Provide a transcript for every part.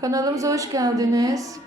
Kanalımıza hoş geldiniz.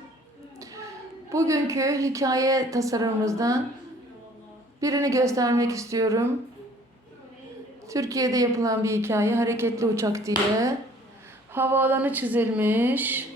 Bugünkü hikaye tasarımımızdan birini göstermek istiyorum. Türkiye'de yapılan bir hikaye hareketli uçak diye. Havaalanı çizilmiş.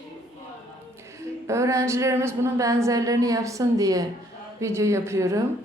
Öğrencilerimiz bunun benzerlerini yapsın diye video yapıyorum.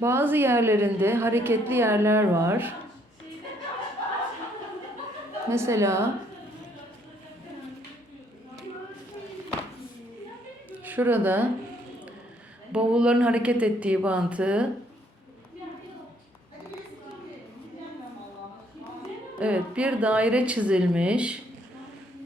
Bazı yerlerinde hareketli yerler var. Mesela şurada bavulların hareket ettiği bantı Evet bir daire çizilmiş.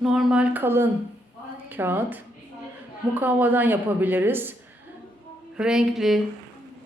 Normal kalın kağıt. Mukavvadan yapabiliriz. Renkli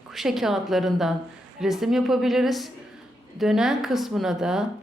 kuşe kağıtlarından resim yapabiliriz. Dönen kısmına da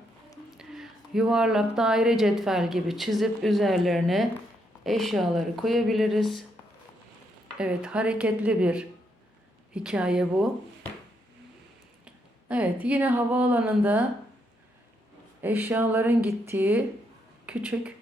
yuvarlak daire cetvel gibi çizip üzerlerine eşyaları koyabiliriz. Evet, hareketli bir hikaye bu. Evet, yine havaalanında eşyaların gittiği küçük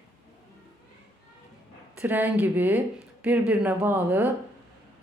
tren gibi birbirine bağlı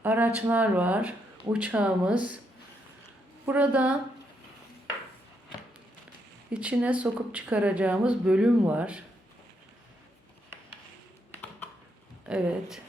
araçlar var. Uçağımız. Burada içine sokup çıkaracağımız bölüm var. Evet.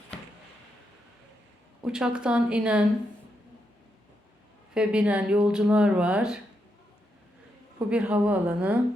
Uçaktan inen ve binen yolcular var. Bu bir havaalanı.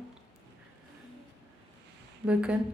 Bakın.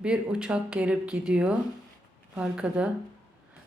Bir uçak gelip gidiyor. Arkada.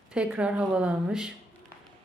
Tekrar havalanmış.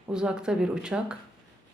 Uzakta bir uçak.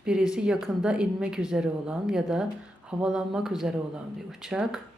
Birisi yakında inmek üzere olan ya da havalanmak üzere olan bir uçak.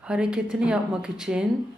Hareketini yapmak için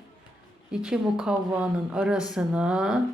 iki mukavvanın arasına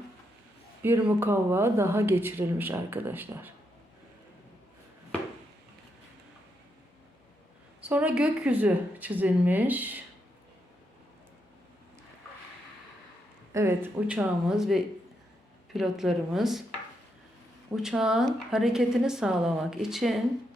bir mukavva daha geçirilmiş arkadaşlar. Sonra gökyüzü çizilmiş. Evet, uçağımız ve pilotlarımız uçağın hareketini sağlamak için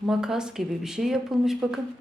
makas gibi bir şey yapılmış bakın.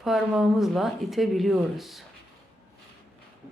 Parmağımızla itebiliyoruz.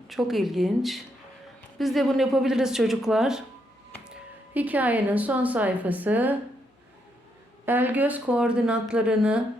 Çok ilginç. Biz de bunu yapabiliriz çocuklar. Hikayenin son sayfası el göz koordinatlarını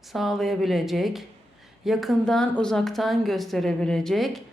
sağlayabilecek, yakından uzaktan gösterebilecek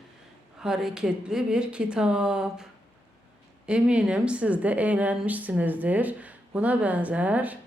hareketli bir kitap. Eminim siz de eğlenmişsinizdir. Buna benzer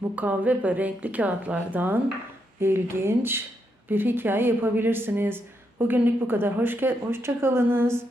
mukavve ve renkli kağıtlardan ilginç bir hikaye yapabilirsiniz. Bugünlük bu kadar. Hoş hoşça kalınız.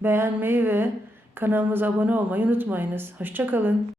Beğenmeyi ve kanalımıza abone olmayı unutmayınız. Hoşça kalın.